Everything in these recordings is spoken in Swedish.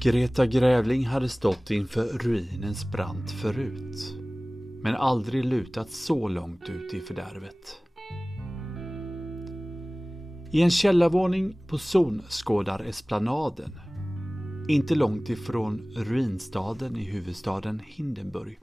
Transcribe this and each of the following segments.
Greta Grävling hade stått inför ruinens brant förut, men aldrig lutat så långt ut i fördärvet. I en källarvåning på Zonskådaresplanaden, inte långt ifrån ruinstaden i huvudstaden Hindenburg,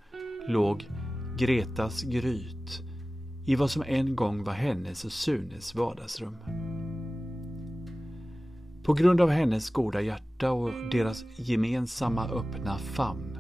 låg Gretas gryt i vad som en gång var hennes och Sunes vardagsrum. På grund av hennes goda hjärta och deras gemensamma öppna famn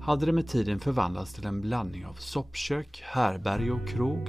hade det med tiden förvandlats till en blandning av soppkök, härberge och krog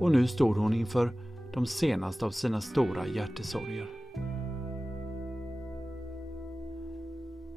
och nu stod hon inför de senaste av sina stora hjärtesorger.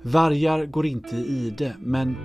Vargar går inte i ide, men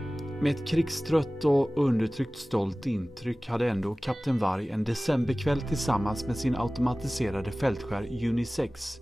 med ett krigstrött och undertryckt stolt intryck hade ändå Kapten Varg en decemberkväll tillsammans med sin automatiserade fältskär Unisex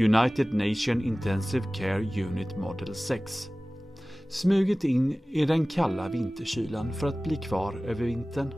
United Nation Intensive Care Unit Model 6 smugit in i den kalla vinterkylan för att bli kvar över vintern.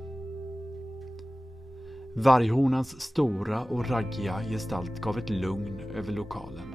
Varghonans stora och raggiga gestalt gav ett lugn över lokalen.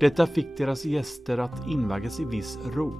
Detta fick deras gäster att invaggas i viss ro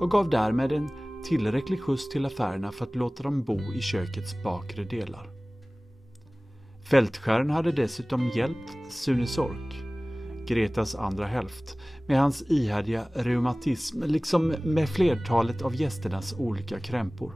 och gav därmed en tillräcklig skjuts till affärerna för att låta dem bo i kökets bakre delar. Fältskären hade dessutom hjälpt Sune Sork, Gretas andra hälft, med hans ihärdiga reumatism liksom med flertalet av gästernas olika krämpor.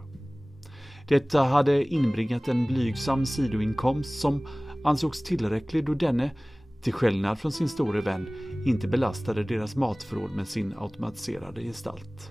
Detta hade inbringat en blygsam sidoinkomst som ansågs tillräcklig då denne, till skillnad från sin store vän, inte belastade deras matförråd med sin automatiserade gestalt.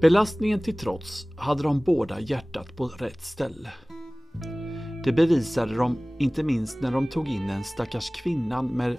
Belastningen till trots hade de båda hjärtat på rätt ställe. Det bevisade de inte minst när de tog in en stackars kvinnan med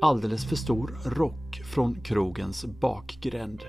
alldeles för stor rock från krogens bakgränd.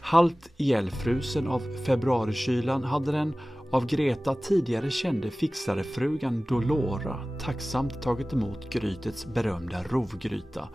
Halt ihjälfrusen av februarikylan hade den av Greta tidigare kände fixarefrugan Dolora tacksamt tagit emot grytets berömda rovgryta,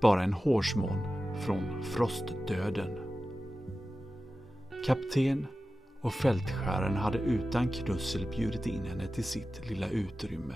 bara en hårsmån från frostdöden. Kapten och fältskären hade utan knussel bjudit in henne till sitt lilla utrymme,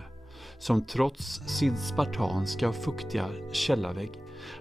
som trots sin spartanska och fuktiga källarvägg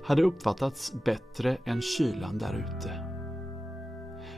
hade uppfattats bättre än kylan därute.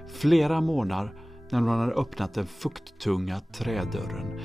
Flera månader när hon hade öppnat den fukttunga trädörren,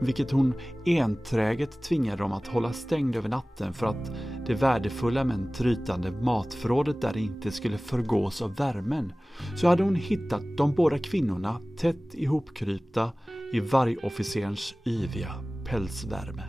vilket hon enträget tvingade dem att hålla stängd över natten för att det värdefulla men trytande matförrådet där inte skulle förgås av värmen, så hade hon hittat de båda kvinnorna tätt ihopkrypta i vargofficerens yviga pälsvärme.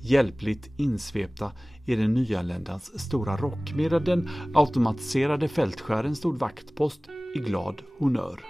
Hjälpligt insvepta i den nyanländas stora rock medan den automatiserade fältskären stod vaktpost i glad honör.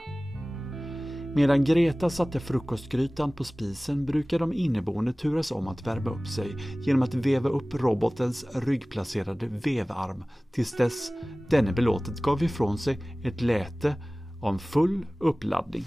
Medan Greta satte frukostgrytan på spisen brukade de inneboende turas om att värma upp sig genom att veva upp robotens ryggplacerade vevarm tills dess denne belåtet gav ifrån sig ett läte om full uppladdning.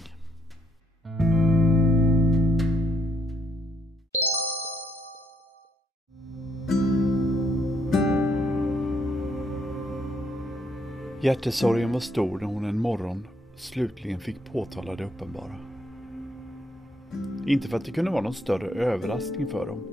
Hjärtesorgen var stor när hon en morgon slutligen fick påtala det uppenbara. Inte för att det kunde vara någon större överraskning för dem.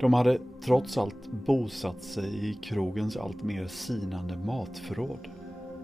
De hade trots allt bosatt sig i krogens allt mer sinande matförråd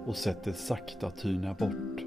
och sett det sakta tyna bort.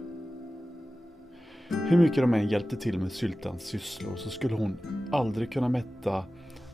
Hur mycket de än hjälpte till med syltans sysslor så skulle hon aldrig kunna mätta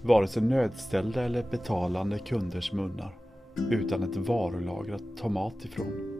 vare sig nödställda eller betalande kunders munnar utan ett varulager att ta mat ifrån.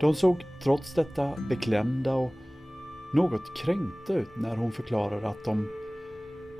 De såg trots detta beklämda och något kränkta ut när hon förklarade att de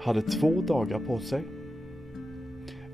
hade två dagar på sig.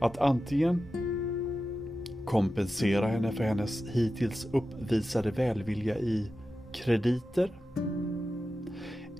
Att antingen kompensera henne för hennes hittills uppvisade välvilja i krediter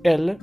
eller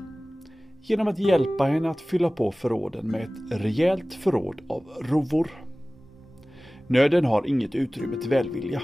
genom att hjälpa henne att fylla på förråden med ett rejält förråd av rovor. Nöden har inget utrymme till välvilja.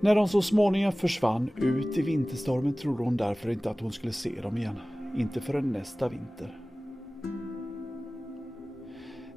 När de så småningom försvann ut i vinterstormen trodde hon därför inte att hon skulle se dem igen. Inte förrän nästa vinter.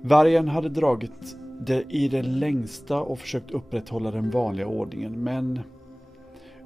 Vargen hade dragit det i det längsta och försökt upprätthålla den vanliga ordningen men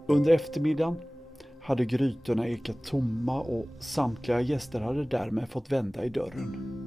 under eftermiddagen hade grytorna ekat tomma och samtliga gäster hade därmed fått vända i dörren.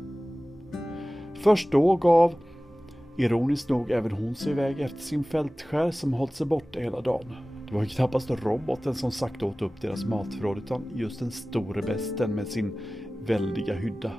Först då gav, ironiskt nog, även hon sig iväg efter sin fältskär som hållit sig borta hela dagen. Det var ju knappast roboten som sakta åt upp deras matförråd utan just den store besten med sin väldiga hydda.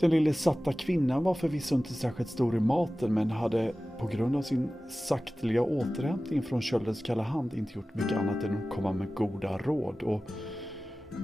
Den lille satta kvinnan var förvisso inte särskilt stor i maten men hade på grund av sin sakteliga återhämtning från köldens kalla hand inte gjort mycket annat än att komma med goda råd. Och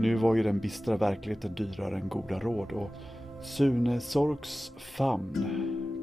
nu var ju den bistra verkligheten dyrare än goda råd och Sune Sorks famn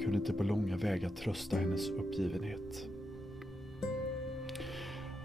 kunde inte på långa vägar trösta hennes uppgivenhet.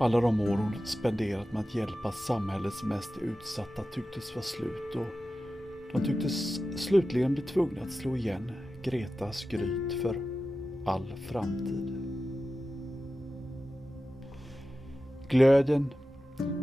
Alla de år hon spenderat med att hjälpa samhällets mest utsatta tycktes vara slut och de tycktes slutligen bli tvungna att slå igen Gretas gryt för all framtid. Glöden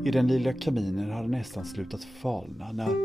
i den lilla kaminen hade nästan slutat falna när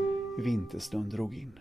vintersnön drog in.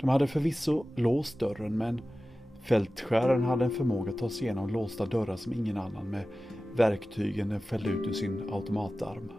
De hade förvisso låst dörren men fältskäraren hade en förmåga att ta sig igenom låsta dörrar som ingen annan med verktygen den fällde ut ur sin automatarm.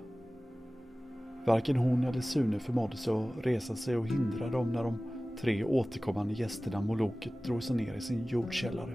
Varken hon eller Sune förmådde sig att resa sig och hindra dem när de tre återkommande gästerna Moloket drog sig ner i sin jordkällare.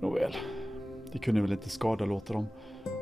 Nåväl, det kunde väl inte skada låta dem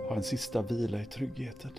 ha en sista vila i tryggheten.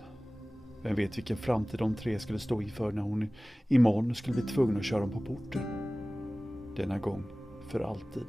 Vem vet vilken framtid de tre skulle stå inför när hon imorgon skulle bli tvungen att köra dem på porten. Denna gång för alltid.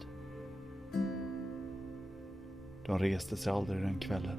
De reste sig aldrig den kvällen.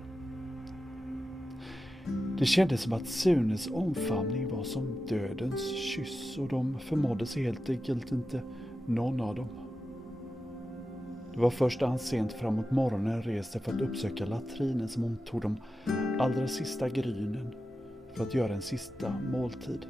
Det kändes som att Sunes omfamning var som dödens kyss och de förmådde sig helt enkelt inte någon av dem. Det var först när han sent framåt morgonen reste för att uppsöka latrinen som hon tog de allra sista grynen för att göra en sista måltid.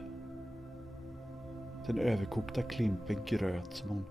Den överkokta klimpen gröt som hon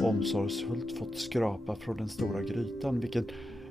omsorgsfullt fått skrapa från den stora grytan, vilken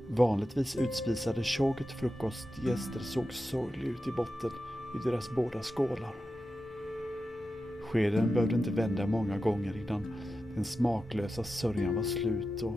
vanligtvis utspisade tjoget frukostgäster såg sorglig ut i botten i deras båda skålar. Skeden behövde inte vända många gånger innan den smaklösa sörjan var slut och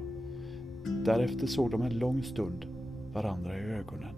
därefter såg de en lång stund varandra i ögonen.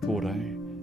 Båda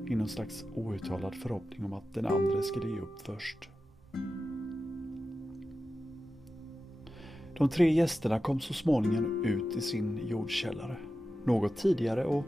i någon slags outtalad förhoppning om att den andra skulle ge upp först. De tre gästerna kom så småningom ut i sin jordkällare. Något tidigare och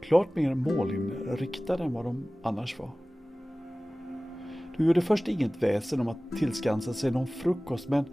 klart mer målinriktade än vad de annars var. De gjorde först inget väsen om att tillskansa sig någon frukost men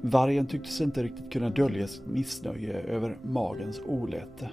vargen tycktes inte riktigt kunna dölja sitt missnöje över magens oläte.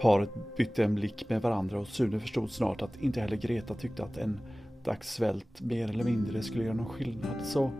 Paret bytte en blick med varandra och Sune förstod snart att inte heller Greta tyckte att en dags svält mer eller mindre skulle göra någon skillnad. Så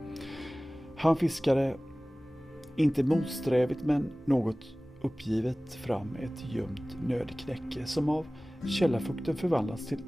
han fiskade, inte motsträvigt men något uppgivet, fram ett gömt nödknäcke som av källarfukten förvandlats till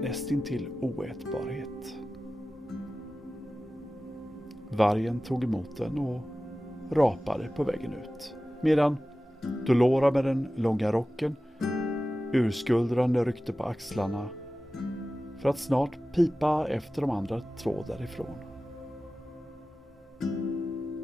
nästintill oätbarhet. Vargen tog emot den och rapade på vägen ut. Medan Dolora med den långa rocken urskuldrande ryckte på axlarna för att snart pipa efter de andra två därifrån.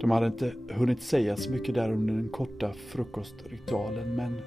De hade inte hunnit säga så mycket där under den korta frukostritualen men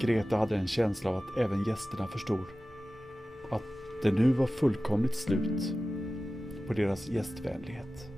Greta hade en känsla av att även gästerna förstod att det nu var fullkomligt slut på deras gästvänlighet.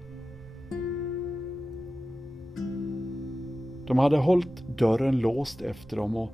De hade hållit dörren låst efter dem och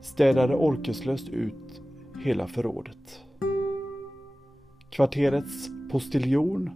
städade orkeslöst ut hela förrådet. Kvarterets postiljon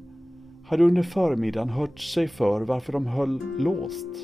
hade under förmiddagen hört sig för varför de höll låst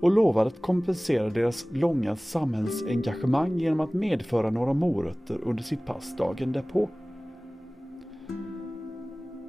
och lovade att kompensera deras långa samhällsengagemang genom att medföra några morötter under sitt pass dagen därpå.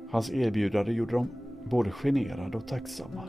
Hans erbjudande gjorde dem både generade och tacksamma.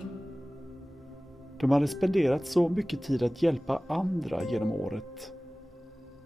De hade spenderat så mycket tid att hjälpa andra genom året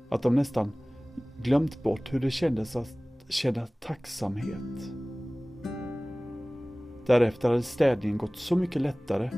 att de nästan glömt bort hur det kändes att känna tacksamhet. Därefter hade städningen gått så mycket lättare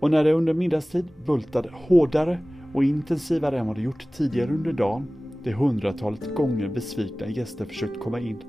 och när det under middagstid bultade hårdare och intensivare än vad det gjort tidigare under dagen, det hundratalet gånger besvikna gäster försökt komma in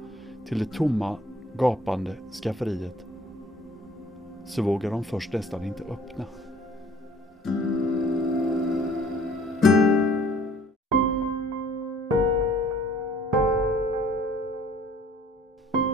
till det tomma, gapande skafferiet, så vågar de först nästan inte öppna.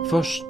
Först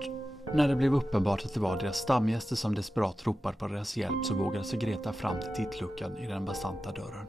när det blev uppenbart att det var deras stamgäster som desperat ropade på deras hjälp så vågade sig Greta fram till tittluckan i den bastanta dörren.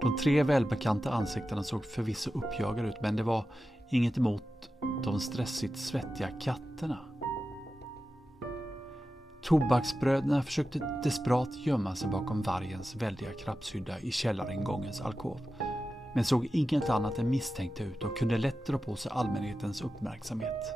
De tre välbekanta ansiktena såg förvisso uppjagade ut men det var inget emot de stressigt svettiga katterna. Tobaksbröderna försökte desperat gömma sig bakom vargens väldiga krabbshydda i källaringångens alkov men såg inget annat än misstänkta ut och kunde lätt dra på sig allmänhetens uppmärksamhet.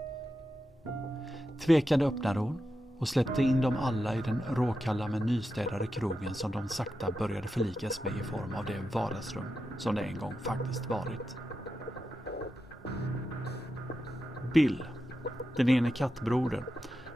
Tvekande öppnade hon och släppte in dem alla i den råkalla men nystädade krogen som de sakta började förlikas med i form av det vardagsrum som det en gång faktiskt varit. Bill, den ene kattbrodern,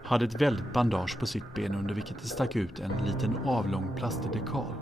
hade ett väldigt bandage på sitt ben under vilket det stack ut en liten avlång plastdekal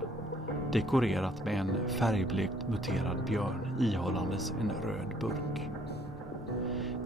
dekorerat med en färgblekt muterad björn ihållandes en röd burk.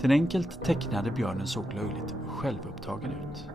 Den enkelt tecknade björnen såg löjligt självupptagen ut.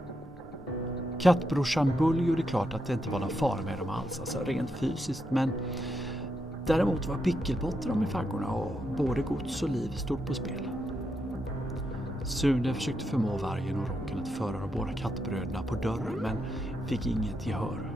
Kattbrorsan Bull gjorde klart att det inte var någon fara med dem alls, alltså rent fysiskt, men däremot var pickelbotten i faggorna och både gods och liv stod på spel. Sune försökte förmå vargen och rocken att föra de båda kattbröderna på dörren men fick inget gehör.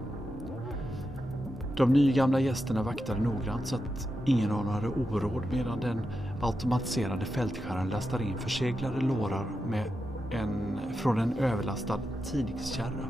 De nygamla gästerna vaktade noggrant så att ingen av dem hade oråd medan den automatiserade fältskäraren lastade in förseglade lårar med en, från en överlastad tidningskärra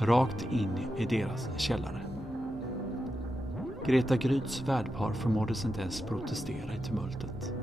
rakt in i deras källare. Greta Gryds värdpar förmåddes inte ens protestera i tumultet.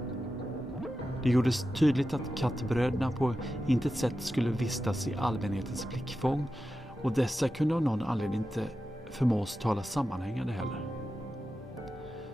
Det gjordes tydligt att kattbröderna på intet sätt skulle vistas i allmänhetens blickfång och dessa kunde av någon anledning inte förmås tala sammanhängande heller.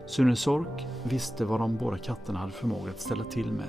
Sune Sork visste vad de båda katterna hade förmåga att ställa till med.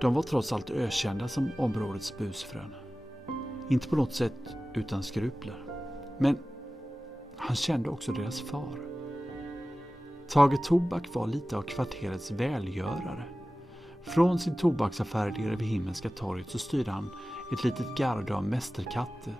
De var trots allt ökända som områdets busfrön. Inte på något sätt utan skrupler. Men han kände också deras far. Tage Tobak var lite av kvarterets välgörare. Från sin tobaksaffär nere vid Himmelska torget så styrde han ett litet garde av mästerkatter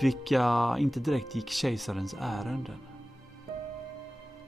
vilka inte direkt gick kejsarens ärenden.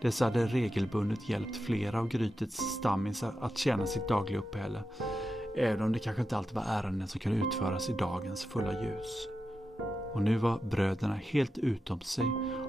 Dessa hade regelbundet hjälpt flera av Grytets stammisar att tjäna sitt dagliga uppehälle, även om det kanske inte alltid var ärenden som kunde utföras i dagens fulla ljus. Och nu var bröderna helt utom sig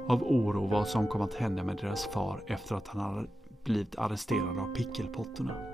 av oro vad som kom att hända med deras far efter att han hade blivit arresterad av pickelpottorna.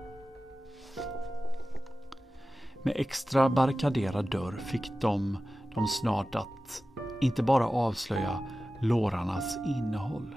Med extra barrikaderad dörr fick de, dem snart att inte bara avslöja lårarnas innehåll.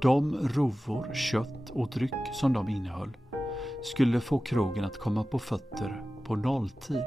De rovor, kött och dryck som de innehöll skulle få krogen att komma på fötter på nolltid.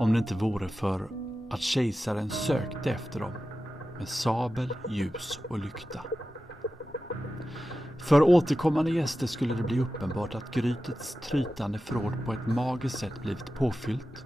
Om det inte vore för att kejsaren sökte efter dem med sabel, ljus och lykta. För återkommande gäster skulle det bli uppenbart att grytets trytande förråd på ett magiskt sätt blivit påfyllt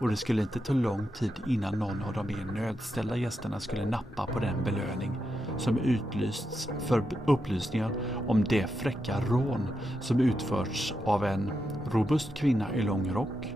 och det skulle inte ta lång tid innan någon av de mer nödställda gästerna skulle nappa på den belöning som utlysts för upplysningar om det fräcka rån som utförts av en robust kvinna i lång rock,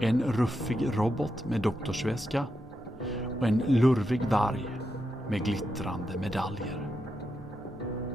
en ruffig robot med doktorsväska och en lurvig varg med glittrande medaljer.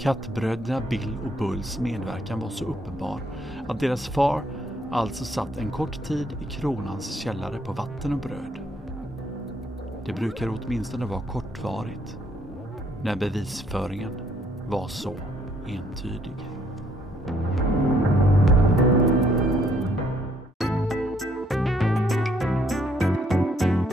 Kattbröderna Bill och Bulls medverkan var så uppenbar att deras far alltså satt en kort tid i kronans källare på vatten och bröd. Det brukar åtminstone vara kortvarigt, när bevisföringen var så entydig.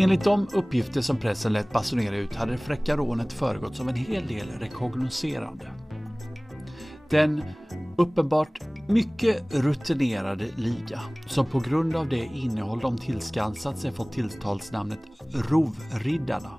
Enligt de uppgifter som pressen lät basunera ut hade det fräcka rånet föregåtts av en hel del rekognoserande. Den uppenbart mycket rutinerade liga som på grund av det innehåll de tillskansat sig fått tilltalsnamnet Rovriddarna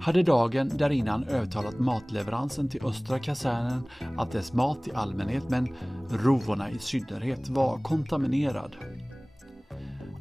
hade dagen därinnan övertalat matleveransen till östra kasernen att dess mat i allmänhet, men rovorna i synnerhet, var kontaminerad.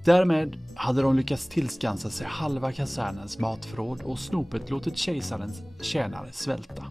Därmed hade de lyckats tillskansa sig halva kasernens matförråd och snopet låtit kejsarens tjänare svälta.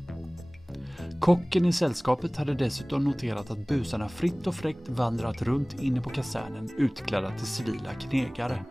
Kocken i sällskapet hade dessutom noterat att busarna fritt och fräckt vandrat runt inne på kasernen utklädda till civila knegare.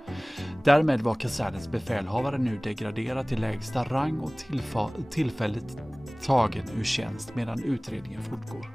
Därmed var kasernens befälhavare nu degraderad till lägsta rang och tillfälligt tagen ur tjänst medan utredningen fortgår.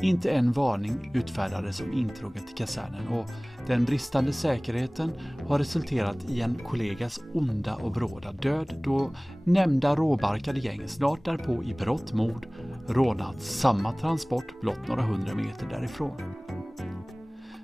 Inte en varning utfärdades om intrånget till kasernen och den bristande säkerheten har resulterat i en kollegas onda och bråda död då nämnda råbarkade gäng snart därpå i brott mord rånat samma transport blott några hundra meter därifrån.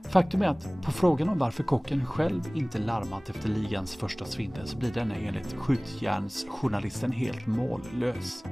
Faktum är att på frågan om varför kocken själv inte larmat efter ligans första svindel så blir denna enligt skjutjärnsjournalisten helt mållös.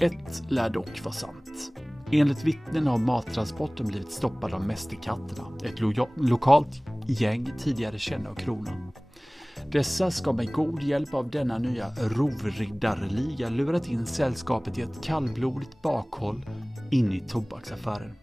Ett lär dock vara sant. Enligt vittnen har mattransporten blivit stoppad av Mästerkatterna, ett lo lokalt gäng tidigare kända av kronan. Dessa ska med god hjälp av denna nya rovriddarliga lurat in sällskapet i ett kallblodigt bakhåll in i tobaksaffären.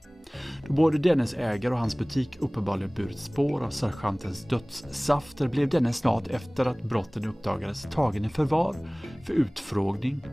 Då både dennes ägare och hans butik uppenbarligen burit spår av sergeantens dödssafter blev denne snart efter att brotten uppdagades tagen i förvar för utfrågning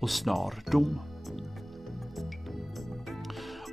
och snar dom.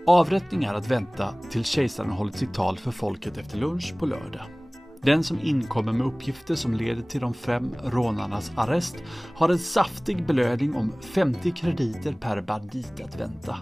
Avrättning är att vänta till kejsaren hållit sitt tal för folket efter lunch på lördag. Den som inkommer med uppgifter som leder till de fem rånarnas arrest har en saftig belöning om 50 krediter per bandit att vänta.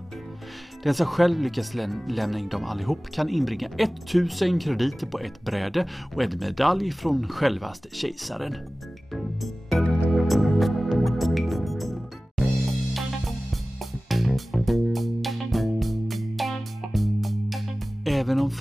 Den som själv lyckas läm lämna in dem allihop kan inbringa 1000 krediter på ett bräde och en medalj från självaste kejsaren.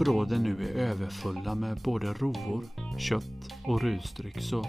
Förråden nu är överfulla med både rovor, kött och rusdryck så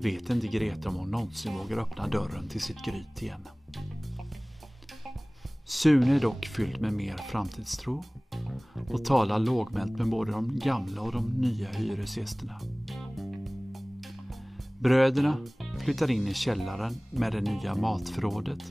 vet inte Greta om hon någonsin vågar öppna dörren till sitt gryt igen. Sune är dock fylld med mer framtidstro och talar lågmält med både de gamla och de nya hyresgästerna. Bröderna flyttar in i källaren med det nya matförrådet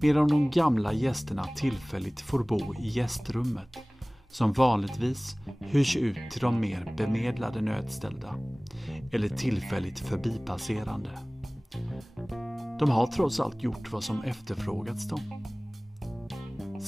medan de gamla gästerna tillfälligt får bo i gästrummet som vanligtvis hyrs ut till de mer bemedlade nödställda eller tillfälligt förbipasserande. De har trots allt gjort vad som efterfrågats dem.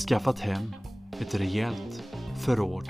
Skaffat hem ett rejält förråd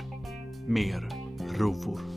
mer rovor.